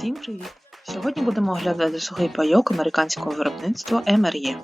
Всім привіт! Сьогодні будемо оглядати сухий пайок американського виробництва MRE.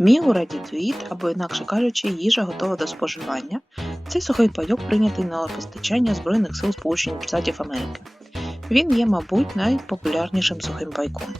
Meal Ready to Eat, або інакше кажучи, їжа готова до споживання. Цей сухий пайок прийнятий на постачання Збройних сил Сполучених Штатів Америки. Він є, мабуть, найпопулярнішим сухим пайком.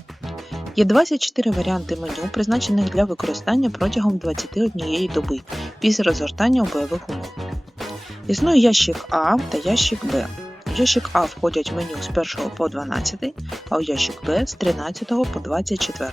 Є 24 варіанти меню, призначених для використання протягом 21 доби після розгортання у бойових умовах. Існує ящик А та ящик Б. В ящик А входять меню з 1 по 12, а у ящик Б з 13 по 24.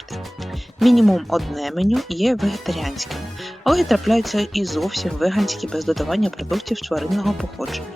Мінімум одне меню є вегетаріанським, але трапляються і зовсім веганські без додавання продуктів тваринного походження.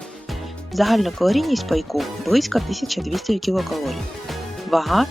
Загальна калорійність пайку близько 1200 кілокалорій. Вага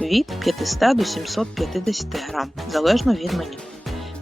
від 500 до 750 г, залежно від меню.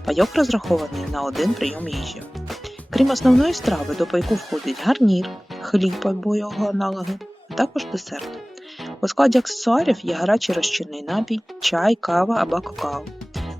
Пайок розрахований на один прийом їжі. Крім основної страви, до пайку входить гарнір, хліб або його аналоги, а також десерт. У складі аксесуарів є гарячий розчинний напій, чай, кава або какао,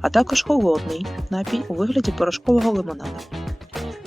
а також холодний напій у вигляді порошкового лимонада.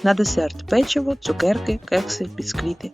На десерт печиво, цукерки, кекси, бісквіти.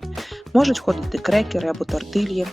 Можуть входити крекери або тортильї,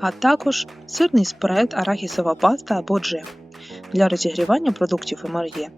а також сирний спред, арахісова паста або джем. Для розігрівання продуктів МРЄ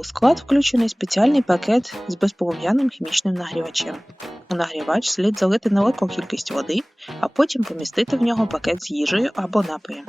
у склад включений спеціальний пакет з безполум'яним хімічним нагрівачем. У нагрівач слід залити невелику кількість води, а потім помістити в нього пакет з їжею або напоєм.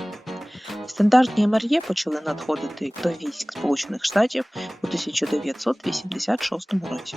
Стандартні МРЄ почали надходити до військ Сполучених Штатів у 1986 році.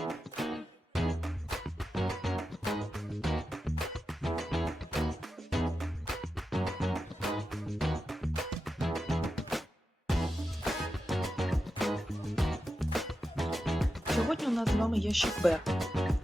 Сьогодні у нас з вами ящик Б.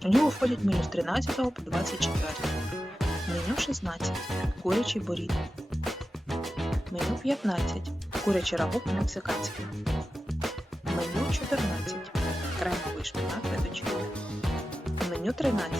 У нього входять меню з 13 по 24. Меню 16. Курячий борід. Меню 15. Курячий рагу по-мексиканськи. Меню 14. Кремовий шпинат фетучині. Меню 13.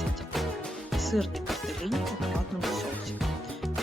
Сирний тортеліні у томатному соусі.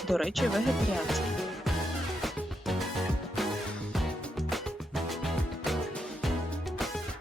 До речі, вегетаріанський.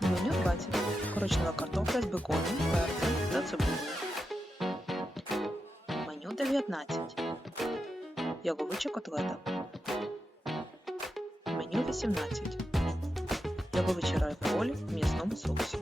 Меню 20. Коричнева картопля з беконом, перцем та цибулею. Меню 19. Яловича котлета. Меню 18. Яловичі равіолі в м'ясному соусі.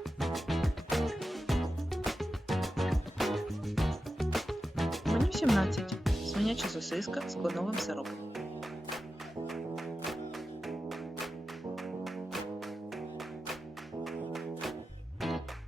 Меню 17. Свиняча сосиска з кленовим сиропом.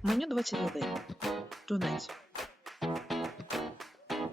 Меню 21. Тунець.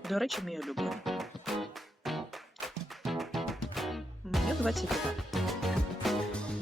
До речі, мій улюблений. Меню 22.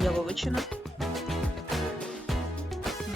Яловичина.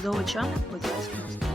З овочами в азіатському стилі.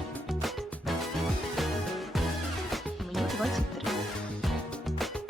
Меню 23.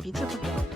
Піца пеппероні.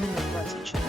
Меню 24.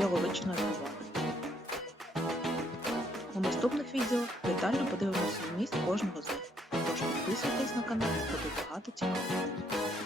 Яловичина з грибами. Наступних відео детально подивимося вміст кожного з них. Тож підписуйтесь на канал, буде багато цікавого.